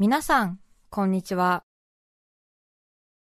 皆さん、こんにちは。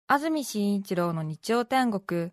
安住紳一郎の日曜天国、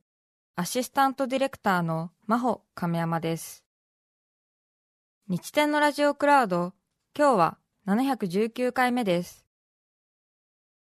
アシスタントディレクターの真帆亀山です。日天のラジオクラウド、今日は719回目です。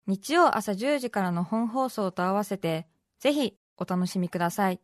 日曜朝10時からの本放送と合わせて、ぜひお楽しみください。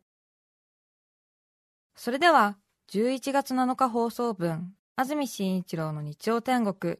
それでは、11月7日放送分、安住紳一郎の日曜天国、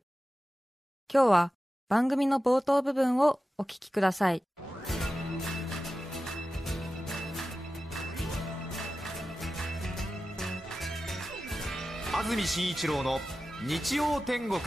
今日は番組の冒頭部分をお聞きください。安住紳一郎の日曜天国。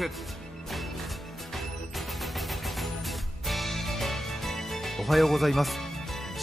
おはようございます。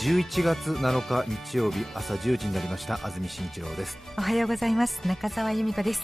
11月7日日曜日朝10時になりました。安住紳一郎です。おはようございます。中澤由美子です。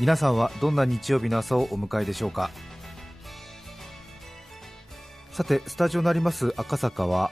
皆さんはどんな日曜日の朝をお迎えでしょうか？さてスタジオになります赤坂は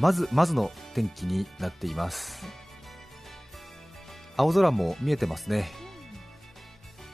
まずまずの天気になっています。青空も見えてますね。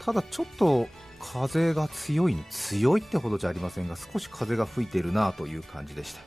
ただちょっと風が強い強いってほどじゃありませんが少し風が吹いているなという感じでした、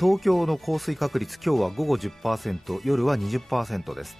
東京の降水確率今日は午後10%夜は20%です。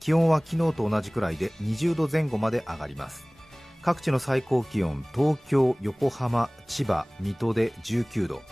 気温は昨日と同じくらいで20度前後まで上がります。各地の最高気温東京、横浜、千葉、水戸で19度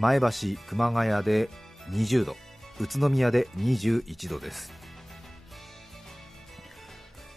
前橋、熊谷で20度宇都宮で21度です。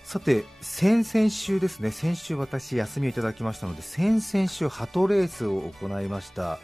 さて先々週ですね。先週私休みをいただきましたので先々週鳩レースを行いました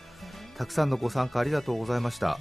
たくさんのご参加ありがとうございました。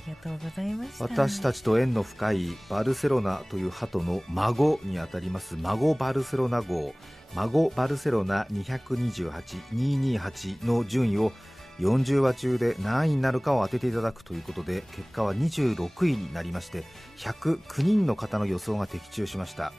私たちと縁の深いバルセロナという鳩の孫にあたります。孫バルセロナ号。孫バルセロナ228228の順位を40話中で何位になるかを当てていただくということで結果は26位になりまして109人の方の予想が的中しました。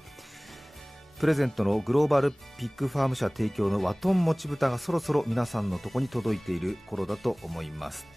プレゼントのグローバルピックファーム社提供のワトンもち豚がそろそろ皆さんのとこに届いている頃だと思います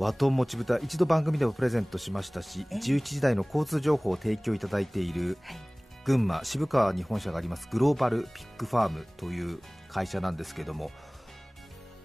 ワトンもち豚一度番組でもプレゼントしましたし11時台の交通情報を提供いただいている、はい。群馬渋川に本社がありますグローバルピックファームという会社なんですけども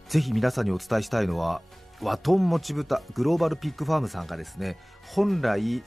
ぜひ皆さんにお伝えしたいのはワトンもち豚グローバルピックファームさんがですね本来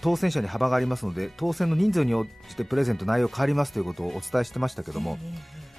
当選者に幅がありますので当選の人数に応じてプレゼント内容変わりますということをお伝えしてましたけども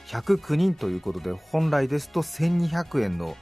109人ということで本来ですと1200円の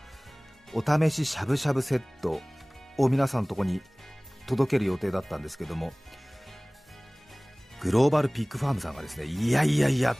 お試ししゃぶしゃぶセットを皆さんのところに届ける予定だったんですけどもグローバルピックファームさんがですねいやいやいや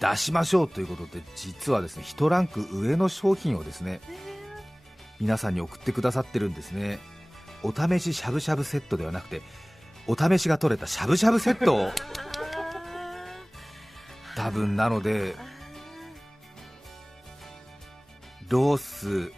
出しましょうということで実はですね1ランク上の商品をですね皆さんに送ってくださってるんですね。お試ししゃぶしゃぶセットではなくてお試しが取れたしゃぶしゃぶセットを。多分なのでロース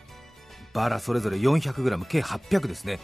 バラそれぞれ 400g 計800ですね。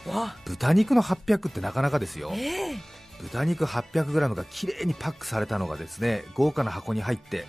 豚肉の800ってなかなかですよ、えー豚肉 800g がきれいにパックされたのがですね豪華な箱に入って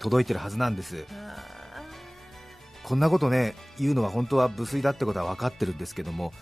届いてるはずなんです。こんなことね言うのは本当は無粋だってことは分かってるんですけども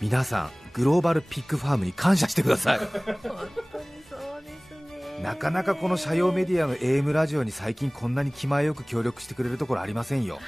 皆さんグローバルピックファームに感謝してください。なかなかこの社用メディアの AM ラジオに最近こんなに気前よく協力してくれるところありませんよ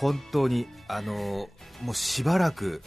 本当にあのもうしばらく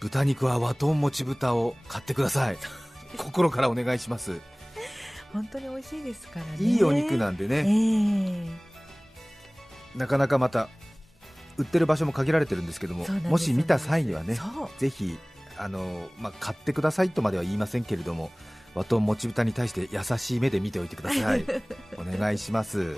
豚肉は和豚もち豚を買ってください。心からお願いします。本当に美味しいですからね。いいお肉なんでね、えー、なかなかまた売ってる場所も限られてるんですけどももし見た際にはねぜひあの、まあ、買ってくださいとまでは言いませんけれども和ともち豚に対して優しい目で見ておいてください。お願いします。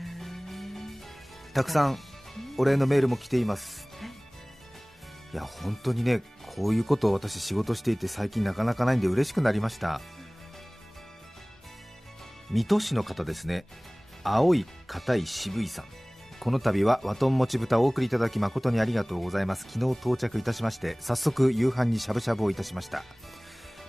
たくさんお礼のメールも来ています。い。や本当にねこういうことを私仕事していて最近なかなかないんで嬉しくなりました。水戸市の方ですね。青い硬い渋いさん。この度は和豚もち豚をお送りいただき誠にありがとうございます。昨日到着いたしまして早速夕飯にしゃぶしゃぶをいたしました。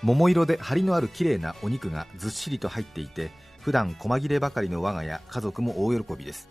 桃色で張りのある綺麗なお肉がずっしりと入っていて普段細切ればかりの我が家家族も大喜びです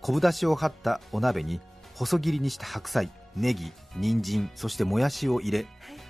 昆布だしを張ったお鍋に細切りにした白菜ネギ人参そしてもやしを入れ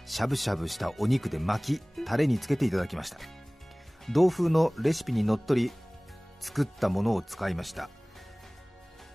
しゃぶしゃぶしたお肉で巻きタレにつけていただきました。同風のレシピにのっとり作ったものを使いました。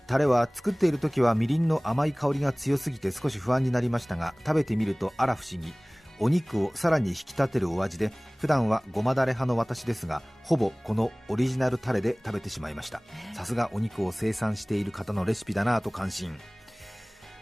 タレは作っている時はみりんの甘い香りが強すぎて少し不安になりましたが食べてみるとあら不思議お肉をさらに引き立てるお味で普段はごまだれ派の私ですがほぼこのオリジナルタレで食べてしまいました。さすがお肉を生産している方のレシピだなぁと感心。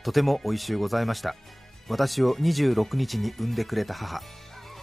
とても美味しゅうございました。私を26日に産んでくれた母。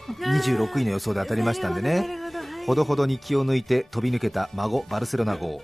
26位の予想で当たりましたんでね。ほどほどに気を抜いて飛び抜けた孫バルセロナ号。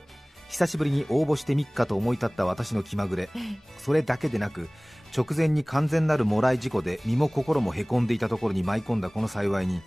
久しぶりに応募してみっかと思い立った私の気まぐれ。それだけでなく直前に完全なるもらい事故で身も心もへこんでいたところに舞い込んだこの幸いに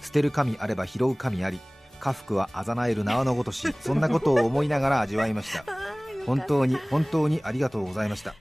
捨てる神あれば拾う神あり家福はあざなえる縄のごとしそんなことを思いながら味わいました。本当に本当にありがとうございました。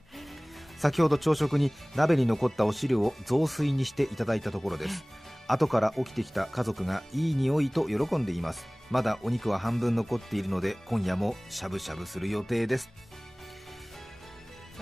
先ほど朝食に鍋に残ったお汁を雑炊にしていただいたところです。後から起きてきた家族がいい匂いと喜んでいます。まだお肉は半分残っているので今夜もしゃぶしゃぶする予定です。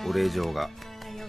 お礼状が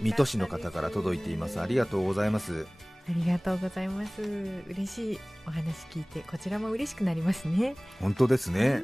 水戸市の方から届いています。ありがとうございます。ありがとうございます。嬉しいお話聞いてこちらも嬉しくなりますね。本当ですね。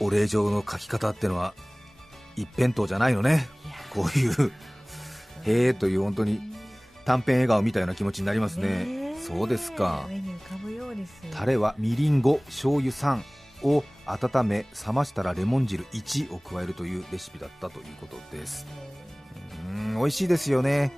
うん。お礼状の書き方ってのは一辺倒じゃないのね。こういうへえという本当に短編笑顔みたいな気持ちになりますね。ねえ。そうですか。タレはみりん5醤油3を温め冷ましたらレモン汁1を加えるというレシピだったということです。うー。ん美味しいですよね。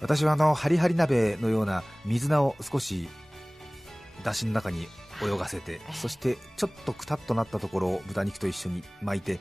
私はあのハリハリ鍋のような水菜を少しだしの中に泳がせてそしてちょっとくたっとなったところを豚肉と一緒に巻いて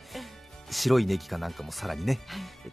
白いネギかなんかもさらにね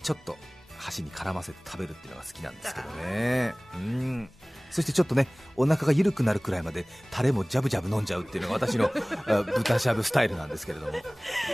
ちょっと箸に絡ませて食べるっていうのが好きなんですけどね。うんそしてちょっとねお腹が緩くなるくらいまでタレもジャブジャブ飲んじゃうっていうのが私の あ豚しゃぶスタイルなんですけれども。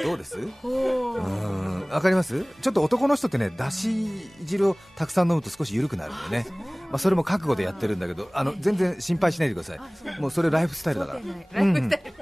どうです？ほう。うんわかります？ちょっと男の人ってねだし汁をたくさん飲むと少し緩くなるんでね。まあ、それも覚悟でやってるんだけどあの全然心配しないでください。もうそれライフスタイルだから。ライフスタイル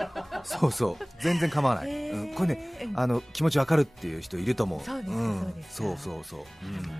そうそう。全然構わない、うん、これねあの気持ちわかるっていう人いると思う。そうそうそう、うん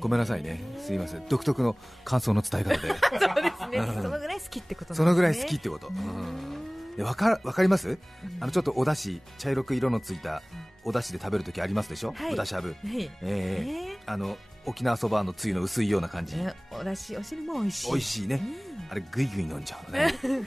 ごめんなさいね。すいません。独特の感想の伝え方で。そうですね。うん。そのぐらい好きってことね。そのぐらい好きってこと、うん。でわかわかります？あのちょっとお出汁茶色く色のついたお出汁で食べるときありますでしょ、はい。豚しゃぶ、はい。ええ。ねあの沖縄そばのつゆの薄いような感じ、ねおだしお汁も美味しい。美味しいね、あれぐいぐい飲んじゃうのね。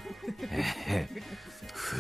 ええ。ふう。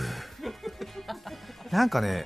なんかね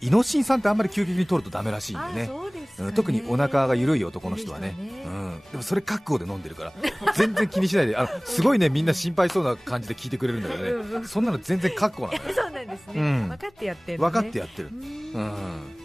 イノシン酸ってあんまり急激に取るとダメらしいんあでね。そ特にお腹が緩い男の人はね。うん、でもそれ覚悟で飲んでるから全然気にしないであのすごいねみんな心配そうな感じで聞いてくれるんだけどね、うん。うんそんなの全然覚悟なのよ。そうなんですね、うん。分かってやってる、ね、分かってやってる。う、ん。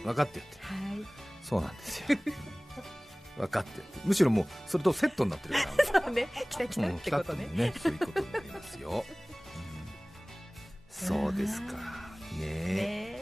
分かってやってる。い。そうなんですよ。分かってむしろもうそれとセットになってるから。そうね。来た来たってことね。うん、ねそういうことになりますよ、うん。そうですか。ね。えね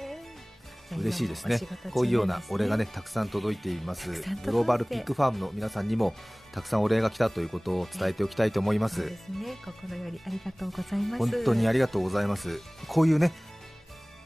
嬉しいですね。こういうようなお礼がねたくさん届いています。グローバルピックファームの皆さんにもたくさんお礼が来たということを伝えておきたいと思います。ね。心よりありがとうございます。本当にありがとうございます。こういうね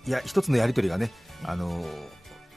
いや一つのやり取りがねあのー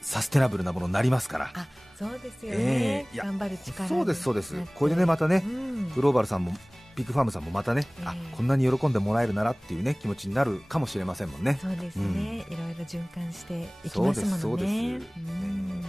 サステナブルなものになりますから。あそうですよね、ええいや頑張る力にそうですそうです。これでねまたねうん。グローバルさんもピックファームさんもまたね、あえ。えこんなに喜んでもらえるならっていうね気持ちになるかもしれませんもんね。そうですね、いろいろ循環していきますものね。そうですうん。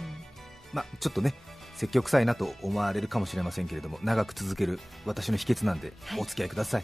まあ、ちょっとね積極臭いなと思われるかもしれませんけれども長く続ける私の秘訣なんではい。お付き合いください、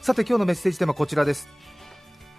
さて今日のメッセージテーマはこちらです。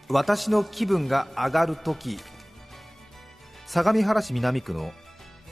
私の気分が上がるとき相模原市南区の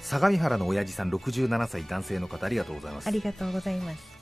相模原の親父さん67歳男性の方ありがとうございます。ありがとうございます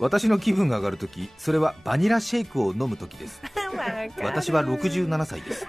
私の気分が上がるときそれはバニラシェイクを飲むときです。私は67歳です。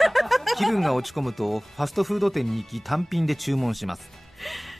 気分が落ち込むとファストフード店に行き単品で注文します。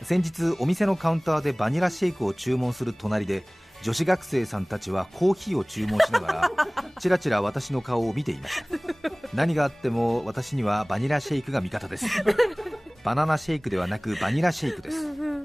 先日お店のカウンターでバニラシェイクを注文する隣で女子学生さんたちはコーヒーを注文しながらちらちら私の顔を見ていました。何があっても私にはバニラシェイクが味方です。バナナシェイクではなくバニラシェイクです。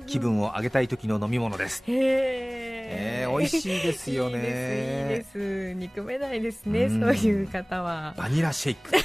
気分を上げたい時の飲み物です。へええー美味しいですよね。いいですいいです。憎めないですねうん。そういう方は。バニラシェイク。い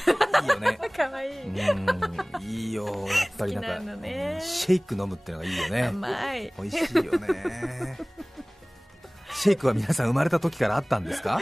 いよね。可愛い。うんいいよ。やっぱりなんかね。うんシェイク飲むってのがいいよね。甘い。美味しいよね。シェイクは皆さん生まれた時からあったんですか？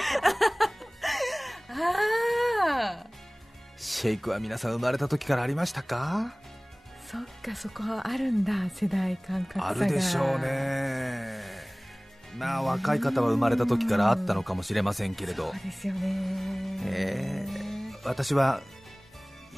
あシェイクは皆さん生まれた時からありましたか？そっかそこはあるんだ世代感覚あるでしょうねまあ若い方は生まれた時からあったのかもしれませんけれど。え私は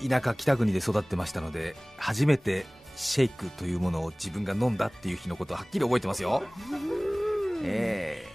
田舎北国で育ってましたので初めてシェイクというものを自分が飲んだっていう日のことをはっきり覚えてますよ、うん。え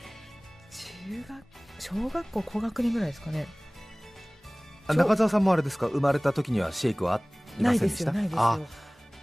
中学小学校高学年ぐらいですかね。ーあ中澤さんもあれですか？生まれた時にはシェイクはいまないでせんでした？すよないですよ。あ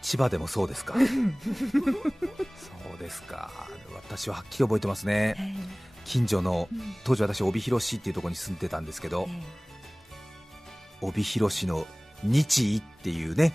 千葉でもそうですか。そうですか。私ははっきり覚えてますね。え近所の当時私帯広市っていうところに住んでたんですけどえ帯広市の日医っていうね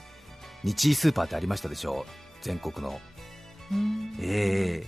日医スーパーってありましたでしょう。全国の。えうん。ええ。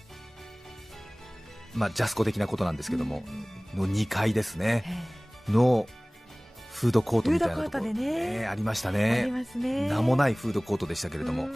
まあジャスコ的なことなんですけども、の2階ですね。え。のフードコートみたいなところ。ね。ええありましたね。名もないフードコートでしたけれども、うん。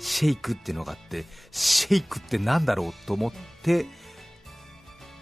シェイクっていうのがあってシェイクってなんだろうと思って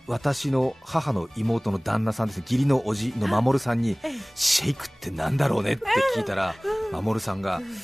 私の母の妹の旦那さんですね義理のおじの守さんにええ。シェイクってなんだろうねって聞いたら守さんがうん。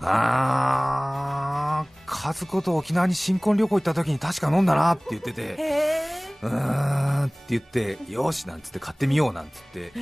あー和子と沖縄に新婚旅行行った時に確か飲んだなって言っててへうーんって言ってよしなんつって買ってみようなんつって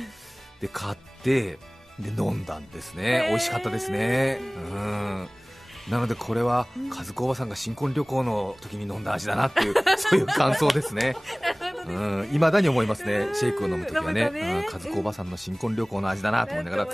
で買ってで飲んだんですね。美味しかったですね。うん。なのでこれはうん。和子おばさんが新婚旅行の時に飲んだ味だなっていう そういう感想ですね。うん。未だに思いますね。シェイクを飲む時はね。ね。うん。和子おばさんの新婚旅行の味だなと思いながら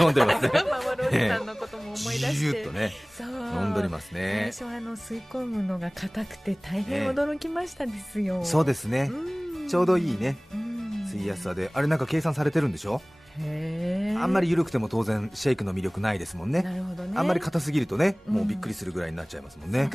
飲んでますね。守さんのことも思い出ぎして。ゅっとね飲んでおりますね。最初はあの吸い込むのが硬くて大変驚きましたですよ、そうですね。うん。ちょうどいいね。うん吸いやすさで。あれなんか計算されてるんでしょ？あんまり緩くても当然シェイクの魅力ないですもんね。ね。あんまり硬すぎるとねうん。もうびっくりするぐらいになっちゃいますもんね、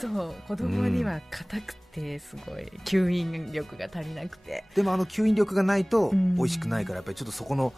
そう子供には硬くてすごい吸引力が足りなくて。でもあの吸引力がないとうん。美味しくないからやっぱりちょっとそこの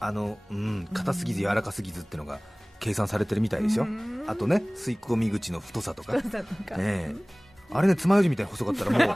あのうん硬すぎず柔らかすぎずっていうのが計算されてるみたいですよ。うん。あとね吸い込み口の太さとか。そうだとか。ええ。あれね爪楊枝みたいに細かったらもう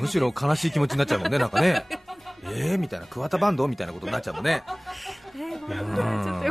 むしろ悲しい気持ちになっちゃうもんねなんかね。えーみたいな。桑田バンドみたいなことになっちゃうもんね。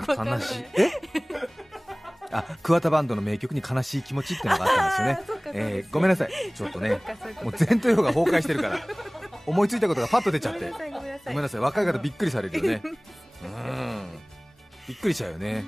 悲しい。え？あ桑田バンドの名曲に悲しい気持ちっていうのがあったんですよね。えーごめんなさい。ちょっとねもう前頭葉が崩壊してるから思いついたことがパッと出ちゃって。ごめんなさいごめんなさい。ごめんなさい若い方びっくりされるよね。うん。びっくりしちゃうよね。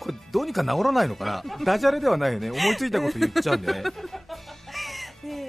これどうにか治らないのかな。ダジャレではないよね。思いついたこと言っちゃうんでねね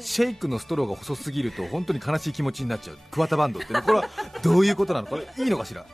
シェイクのストローが細すぎると本当に悲しい気持ちになっちゃう、桑田バンドって、ね、これはどういうことなの、これいいのかしら？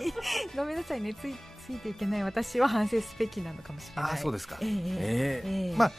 ごめんなさいね。ついついていけない。私は反省すべきなのかもしれない。あそうですか、えー、えーえー、まあ、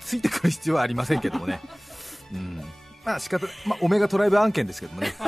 ついてくる必要はありませんけどもね。うん。まあ仕方まあ、オメガトライブ案件ですけどもね、そ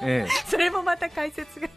えー、それもまた解説が。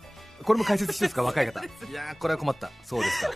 これも解説していいですか、若い方、いやこれは困った、そうですか。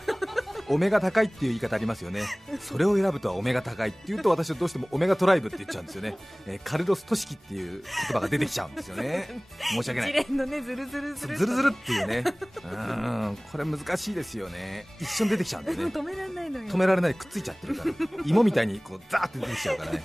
オメガ高いっていう言い方ありますよね。それを選ぶとはオメガ高いっていうと私はどうしてもオメガトライブって言っちゃうんですよね、えーカルロス・トシキっていう言葉が出てきちゃうんですよね。申し訳ない。一連のねずるずるずるズルズルっていうね。うんこれ難しいですよね。一緒に出てきちゃうんだよね。止められないのよ。止められないくっついちゃってるから。芋みたいにこうザーって出てきちゃうからね。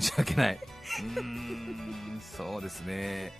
申し訳ない。うーんそうですね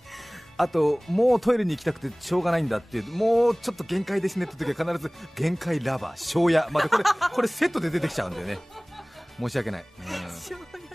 あともうトイレに行きたくてしょうがないんだっていうもうちょっと限界ですねって時は必ず限界ラバー庄屋。までこれ これセットで出てきちゃうんだよね。申し訳ない、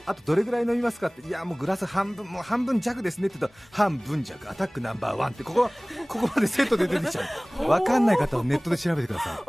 あとどれぐらい飲みますかっていやもうグラス半分もう半分弱ですねって言った半分弱アタックナンバーワンってここ ここまでセットで出てきちゃう。分かんない方はネットで調べてください、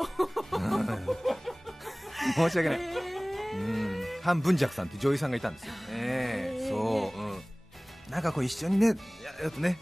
申し訳ない、うん、半分弱さんって女優さんがいたんですよ、ええそう、うん、なんかこう一緒にねやるとね、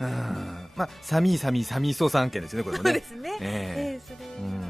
うん、まあサミーサミーサミーソーさん案件ですよねこれもね。そうですね。ええ。えそれは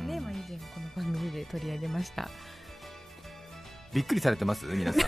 ねうん。まあ以前この番組で取り上げました。びっくりされてます？皆さん。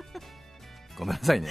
ごめんなさいね。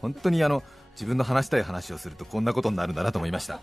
本当にあの自分の話したい話をするとこんなことになるんだなと思いました。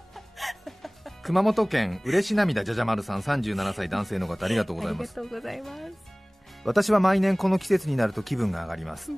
熊本県嬉し涙じゃじゃ丸さん37歳男性の方ありがとうございます。ありがとうございます。私は毎年この季節になると気分が上がります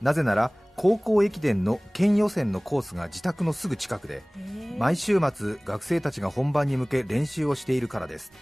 なぜなら高校駅伝の県予選のコースが自宅のすぐ近くで毎週末学生たちが本番に向け練習をしているからです。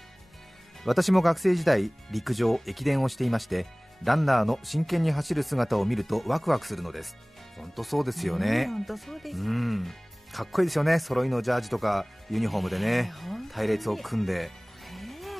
私も学生時代陸上駅伝をしていましてランナーの真剣に走る姿を見るとワクワクするのです。本当そうですよね。本当そうですうん。かっこいいですよね。揃いのジャージとかユニフォームでね。隊列を組んで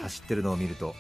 走ってるのを見ると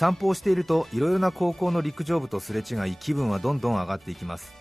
散歩をしているといろいろな高校の陸上部とすれ違い気分はどんどん上がっていきます。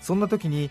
そんな時に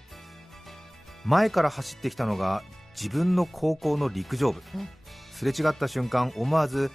前から走ってきたのが自分の高校の陸上部。うん。すれ違った瞬間思わず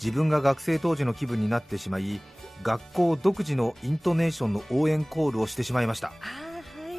自分が学生当時の気分になってしまい学校独自のイントネーションの応援コールをしてしまいました。あ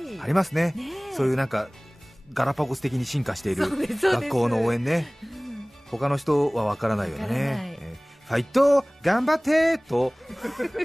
ーはい。ありますね。ねえ。そういうなんかガラパゴス的に進化している学校の応援ね。うん。他の人はわからないよねファイト頑張ってと。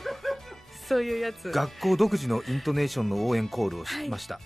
そういうやつ。学校独自のイントネーションの応援コールをしました、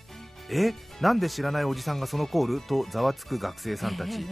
えなんで知らないおじさんがそのコール？とざわつく学生さんたち、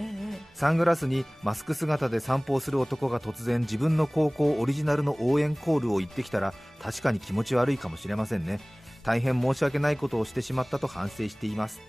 サングラスにマスク姿で散歩をする男が突然自分の高校オリジナルの応援コールを言ってきたら確かに気持ち悪いかもしれませんね。大変申し訳ないことをしてしまったと反省しています。ね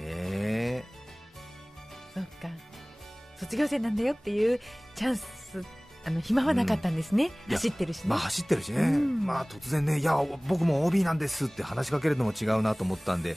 ええ。そっか。卒業生なんだよっていうチャンスあの暇はなかったんですね、いや走ってるしね、まあ走ってるしね、うん。まあ突然ねいや僕も OB なんですって話しかけるのも違うなと思ったんで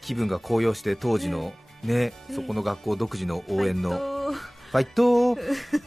気分が高揚して当時のね、うん。そこの学校独自の応援のフファイト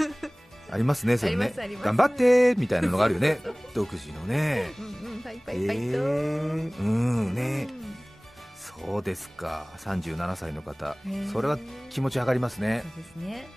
ありますねそれね。頑張ってみたいなのがあるよね。独自のね。うんね。うん。そうですか。37歳の方。それは気持ち上がりますね。そうですね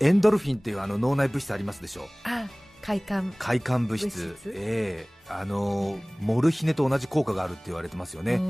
エンドルフィンっていうあの脳内物質ありますでしょあ快感。快感物質。ええ。あのモルヒネと同じ効果があるって言われてますよね。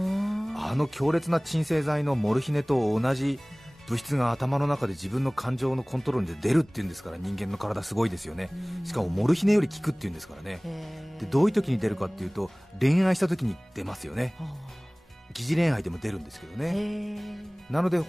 あの強烈な鎮静剤のモルヒネと同じ物質が頭の中で自分の感情のコントロールで出るっていうんですから人間の体すごいですよね。しかもモルヒネより効くっていうんですからね。でどういう時に出るかっていうと恋愛した時に出ますよね。疑似恋愛でも出るんですけどね。へなので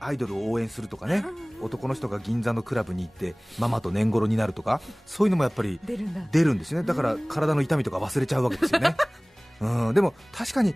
アイドルを応援するとかね男の人が銀座のクラブに行ってママと年頃になるとかそういうのもやっぱり出るんですよね。だから体の痛みとか忘れちゃうわけですよね。うん。でも確かに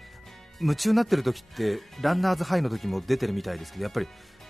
夢中になってる時ってランナーズハイの時も出てるみたいですけどやっぱり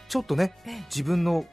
ちょっとねええ。自分の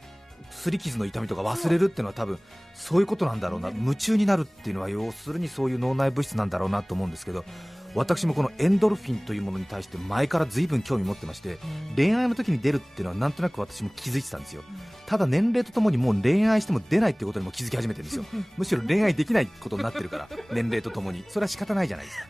擦り傷の痛みとか忘れるっていうのは多分そう。いうことなんだろうな。夢中になるっていうのは要するにそういう脳内物質なんだろうなと思うんですけど私もこのエンドルフィンというものに対して前から随分興味持ってまして恋愛の時に出るっていうのはなんとなく私も気づいてたんですよ。ただ年齢とともにもう恋愛しても出ないってことにも気づき始めてるん。ですよむしろ恋愛できないことになってるから年齢とともに。それは仕方ないじゃないですか。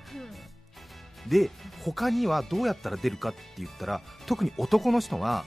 で他にはどうやったら出るかって言ったら特に男の人は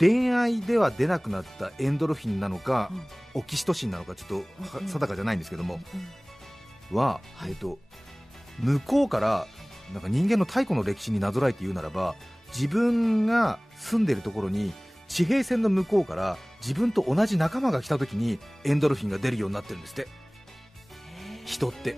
恋愛では出なくなったエンドルフィンなのか、オキシトシンなのかちょっと定かじゃないんですけども、は、はい。えー、と向こうからなんか人間の太古の歴史になぞらえて言うならば自分が住んでるところに地平線の向こうから自分と同じ仲間が来た時にエンドルフィンが出るようになってるんですって。人って。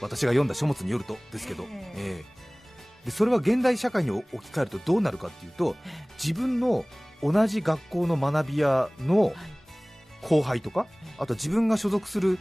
私が読んだ書物によるとですけど、へえ。えでそれは現代社会に置き換えるとどうなるかっていうと自分の同じ学校の学び屋の後輩とかあと自分が所属する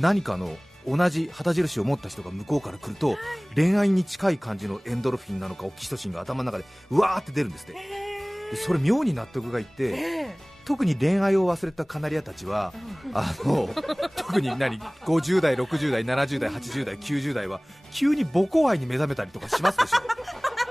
何かの同じ旗印を持った人が向こうから来ると恋愛に近い感じのエンドルフィンなのかオキシトシンが頭の中でうわーって出るんですって。でそれ妙に納得がいってえ特に恋愛を忘れたカナリアたちはあの特に何50代、60代、70代、80代、90代は急に母校愛に目覚めたりとかしますでしょ。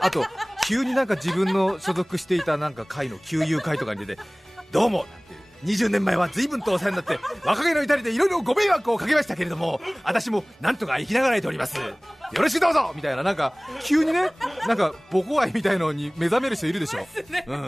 あと急になんか自分の所属していたなんか会の旧友会とかに出てどうもなんて20年前は随分とお世話になって若気の至りでいろいろご迷惑をかけましたけれども私もなんとか生きながらえております。よろしくどうぞ！みたいななんか急にねなんか母校愛みたいのに目覚める人いるでしょ、うん、う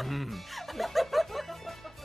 ん。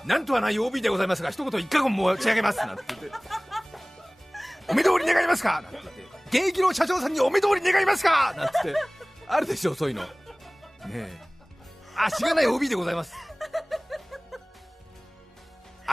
なんとはない OB でございますが一言一過言申し上げます。なんて言って。お目通り願いますか？なんて言って。現役の社長さんにお目通り願いますか？なんて言って。あるでしょそういうの。ねえ。あしがない OB でございます。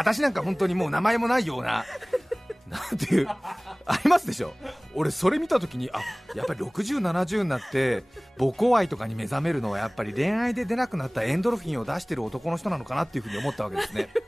私なんか本当にもう名前もないような なんていうありますでしょ？俺それ見た時にあやっぱり6070になって母校愛とかに目覚めるのはやっぱり恋愛で出なくなったエンドルフィンを出してる男の人なのかなっていうふうに思ったわけですね。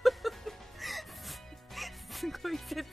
すごい説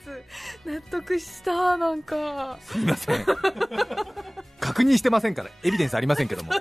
納得したなんか。すみません。確認してませんからエビデンスありませんけども、ね。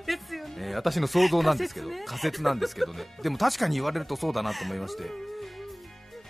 えー私の想像なんですけど仮説ね。仮説なんですけどね。でも確かに言われるとそうだなと思いまして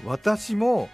私も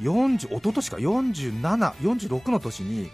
40一昨年か4746の年に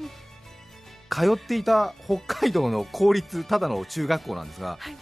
通っていた北海道の公立ただの中学校なんですが、はい。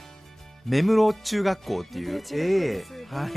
目室中学校っていう、えええはい。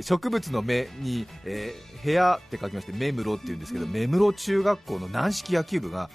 植物の芽に、えー部屋って書きまして目室っていうんですけど、目室中学校の軟式野球部が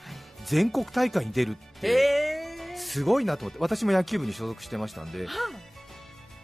全国大会に出るって、えー。すごいなと思って私も野球部に所属してましたんで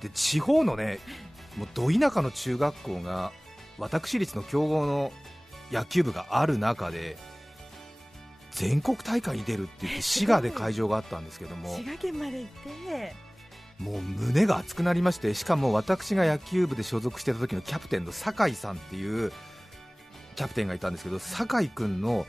で地方のねもうど田舎の中学校が私立の強豪の野球部がある中で全国大会に出るって言って 滋賀で会場があったんですけども滋賀県まで行って。もう胸が熱くなりましてしかも私が野球部で所属してた時のキャプテンの酒井さんっていうキャプテンがいたんですけど酒井君の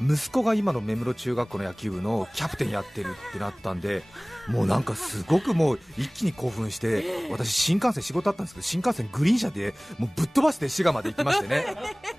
息子が今の目室中学校の野球部のキャプテンやってるってなったんでもうなんかすごくもう一気に興奮して私新幹線仕事あったんですけど新幹線グリーン車でもうぶっ飛ばして滋賀まで行きましてね、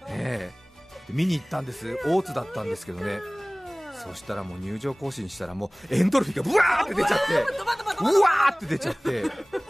ええ。見に行ったんです。大津だったんですけどね。そしたらもう入場行進したらもうエンドルフィンがブワーって出ちゃってうわーって出ちゃって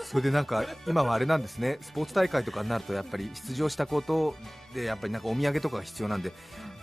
それでなんか今はあれなんですねスポーツ大会とかになるとやっぱり出場したことでやっぱりなんかお土産とかが必要なんで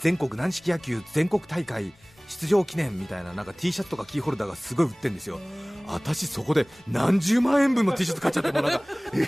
全国軟式野球全国大会出場記念みたいななんか T シャツとかキーホルダーがすごい売ってるんですよ。私そこで何十万円分の T シャツ買っちゃってもうなんかえええ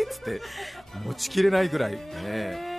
えっつって持ちきれないぐらいね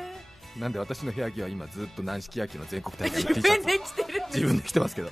なんで私の部屋着は今ずっと軟式野球の全国大会の T シャツ自分で来てる。自分で着てますけど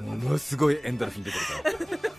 ものすごいエンドルフィン出てるから。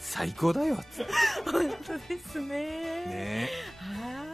最高だよっつって。本当ですね。ねあ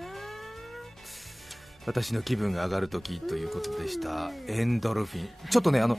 私の気分が上がるときということでした。エンドルフィン。ちょっとねあの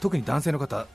特に男性の方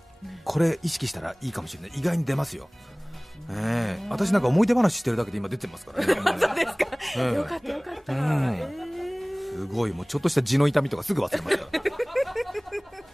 これ意識したらいいかもしれない。意外に出ますよ。ええ。私なんか思い出話してるだけで今出てますからね。そうですか、ーよかったよかった。うん。えすごい。もうちょっとした痔の痛みとかすぐ忘れますから、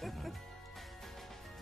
うん。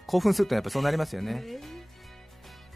興奮するとやっぱそうなりますよね。ー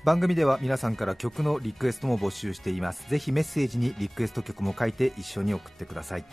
番組では皆さんから曲のリクエストも募集しています。ぜひメッセージにリクエスト曲も書いて一緒に送ってください。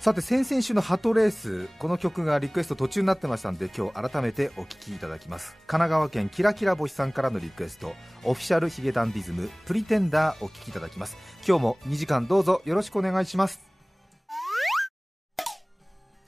さて先々週のハトレースこの曲がリクエスト途中になってましたんで今日改めてお聴きいただきます。神奈川県キラキラ星さんからのリクエスト。オフィシャルヒゲダンディズムプリテンダーお聴きいただきます。今日も2時間どうぞよろしくお願いします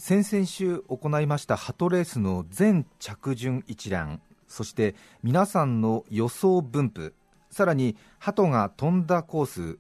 先々週行いましたハトレースの全着順一覧そして皆さんの予想分布さらに鳩が飛んだコース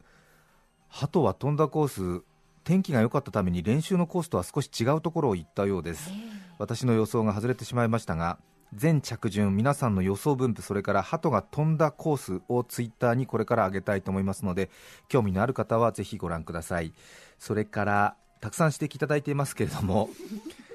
鳩は飛んだコース天気が良かったために練習のコースとは少し違うところを行ったようです。私の予想が外れてしまいましたが全着順皆さんの予想分布それから鳩が飛んだコースをツイッターにこれから上げたいと思いますので興味のある方はぜひご覧ください。それからたくさん指摘いただいていますけれども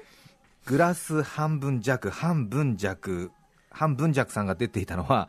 グラス半分弱半分弱半分弱さんが出ていたのは、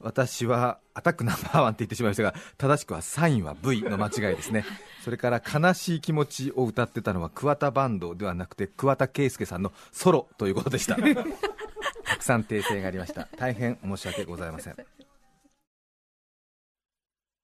私はアタックナンバーワンって言ってしまいましたが正しくはサインは V の間違いですね。それから悲しい気持ちを歌ってたのは桑田バンドではなくて桑田佳祐さんのソロということでした。たくさん訂正がありました。大変申し訳ございません。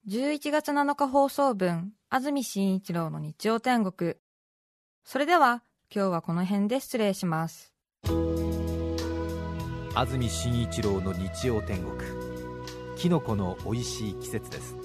11月7日放送分安住紳一郎の日曜天国それでは今日はこの辺で失礼します。安住紳一郎の日曜天国。きのこの美味しい季節です。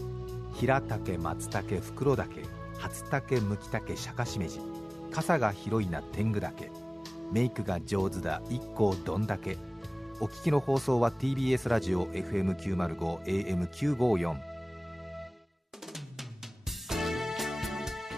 平竹松茸袋竹初竹むき竹シャカシメジ傘が広いな天狗岳メイクが上手だ一行どんだけ。お聞きの放送は TBS ラジオ FM905 AM954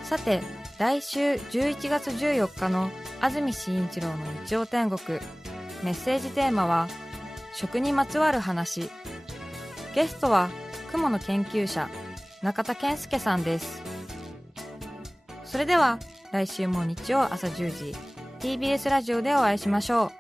さて来週11月14日の安住紳一郎の日曜天国。メッセージテーマは食にまつわる話。ゲストは雲の研究者中田健介さんです。それでは来週も日曜朝10時 TBS ラジオでお会いしましょ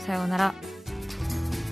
う。さようなら。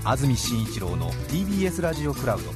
安住紳一郎の TBS ラジオクラウド。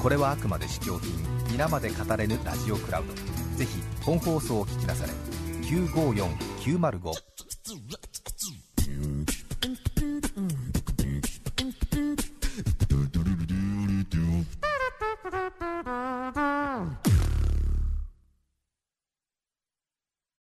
これはあくまで試供品。皆まで語れぬラジオクラウド。ぜひ本放送を聞きなされ954905